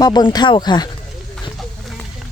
มาเบิงเท่าค่ะ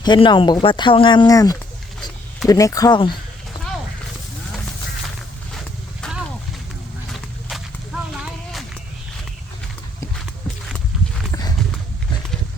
เห็นน้องบอกว่าเท่างามงามอยู่ในคลอง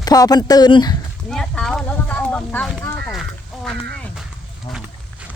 พอพันตื่นเนี่ยเท้าแล้วก็เอาเท้าเอาแต่อ่อนให้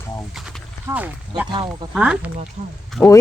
เท้าเท้าเท่าก็เท่าคนว่าเท่าอุ้ย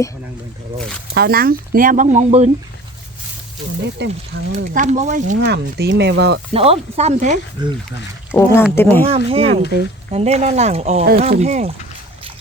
เท้านังเนี่ยบังมองบืน ได้เต็มทั้งเลยซ้ำบ่ไว้งามตีแม่ว่าน้อมซ้ำเถอะโอ้งามเต็มแม่งามแห้งน้ำเถอะนั่นได้แล้วหลังออกเอองาคุมณแห้ง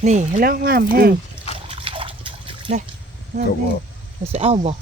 นี่แล้วงามแห้งได้งามแห้งเราจะเอาบ่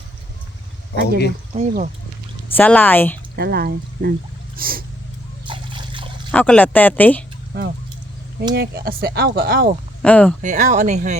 ได้อยู่บ่ได้บ่สลายละลายนั่นเอาก็แล้วแต่ติเอาไม่ใช่เอาเสียเอาก็เอาเออให้เอาอันนี้ให้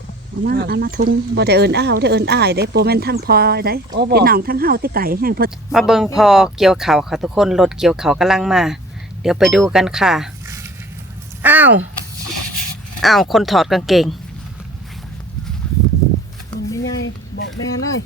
เอามาเอามาทุงบ่ได้เอิ้นอ้าวได้เอิ้นอ้ายได้โปรแม่นทั้งพอได้โอ้บ่พี่น้องทั้งเฮาที่ไก่แห้งพอมาเบิ่งพอเกี่ยวเขาค่ะทุกคนรถเกี่ยวเขากำลังมา เดี๋ยวไปดูกันค่ะอ้าวอ้าวคนถอดกางเกง มันไม่ใหญ่บอกแม่เลย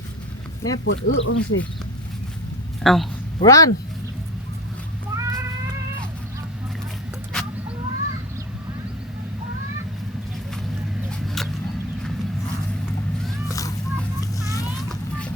แม่ปวดอึเอาสิอ้าว run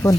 คุณ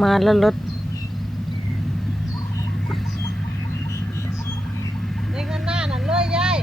มาแล้วรถ ในข้างหน้านั่นเลยยาย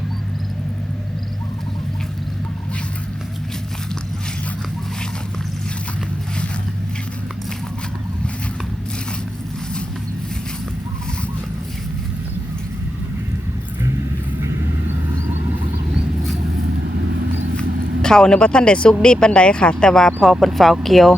เขาเนี่ยบ่ท่านได้สุกดีปันใดค่ะ แต่ว่าพอเพิ่นฝ้าวเกี่ยว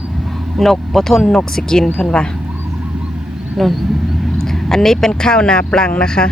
นกบ่ทนนกสิกินเพิ่นว่านู่นอันนี้เป็นข้าวนาปลังนะคะ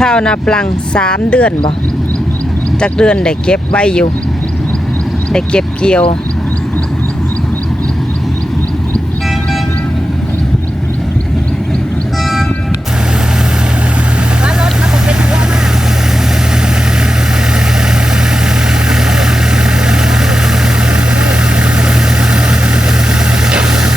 ข้าวนาปลังสามเดือนบ่จากเดือนได้เก็บไว้อยู่ ได้เก็บเกี่ยว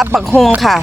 ซับบักฮวงค่ะ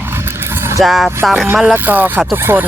จะตำมะละกอค่ะทุกคน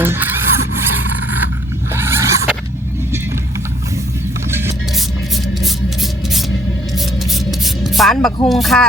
ฝานบักฮุงค่ะ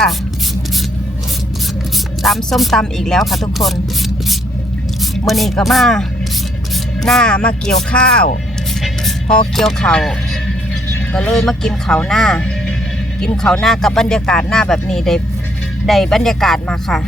ตำส้มตำอีกแล้วค่ะทุกคนเมื่อนี้ก็มา หน้ามาเกี่ยวข้าว พอเกี่ยวเขาก็เลยมากินเขาหน้า กินเขาหน้ากับบรรยากาศหน้าแบบนี้ได้ได้บรรยากาศมาค่ะ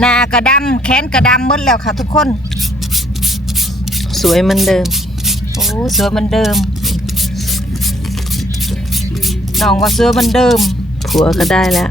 หน้ากระดำแขนกระดำหมดแล้วค่ะ ทุกคน สวยเหมือนเดิม โอ้สวยเหมือนเดิมน้องว่าสวยเหมือนเดิม ผัวก็ได้แล้ว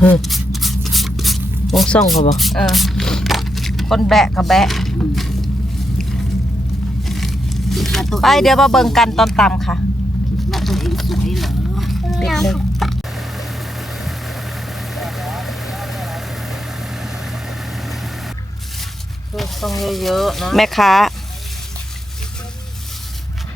ฮึมองส่องเขาบอกเออ คนแบะกับแบะมาตัวไปเดี๋ยวมาเบิ่งกันตอนตำค่ะ มาตัวเองสวยเหรอ นิดนึง ต้องเยอะๆนะแม่ค้า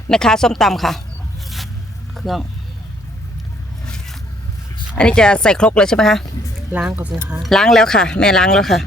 แม่ค้าส้มตำค่ะ เครื่อง อันนี้จะใส่ครกเลยใช่ไหมคะ ล้างก่อนสิคะล้างแล้วค่ะ แม่ล้างแล้วค่ะ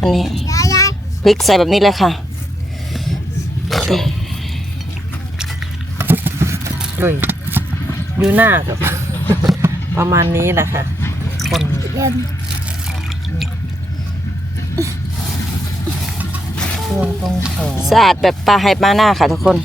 อันนี้พริกใส่แบบนี้เลยค่ะนี่ดุยอยู่หน้ากับ ประมาณนี้แหละค่ะ คน เล่นเครื่องตรงแขนสะอาดแบบปลาไฮปลาหน้าค่ะทุกคน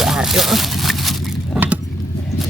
สะอาดเยอะ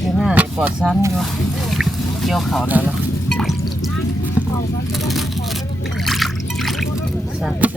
อยู่หน้าปลอดซ้ำอยู่เกี่ยวเขาแล้วเนาะสามใจ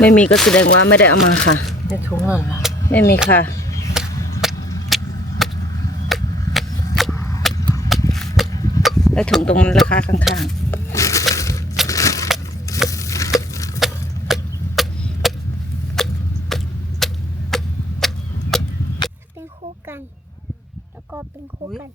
ไม่มีก็แสดงว่าไม่ได้เอามาค่ะ ได้ถุงนั่นล่ะ ไม่มีค่ะ แล้วถุงตรงนั้นราคาข้างเป็นคู่กัน แล้วก็เป็นคู่กัน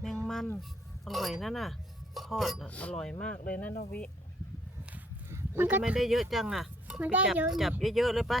แมงมัน อร่อยนั่นน่ะ ทอดน่ะ อร่อยมากเลยนะนวิ มันก็ทำไมได้เยอะจังอะ มันไปได้จับเยอะจับเยอะๆเลยไป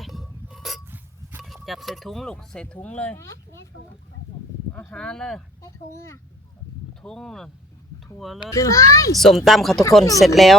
จับใส่ถุงลูกใส่ถุงเลยแม่ถุงอาหารเลยแม่ถุงอะถุงน่ะถั่วเลยๆสมตำค่ะทุกคนเสร็จแล้ว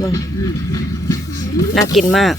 อืมน่ากินมากแ